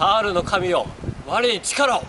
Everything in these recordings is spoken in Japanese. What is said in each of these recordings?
タールの神よ。我に力を。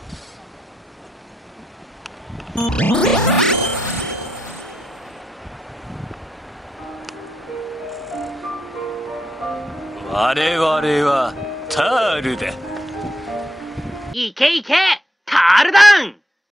我々はタールだいけいけ。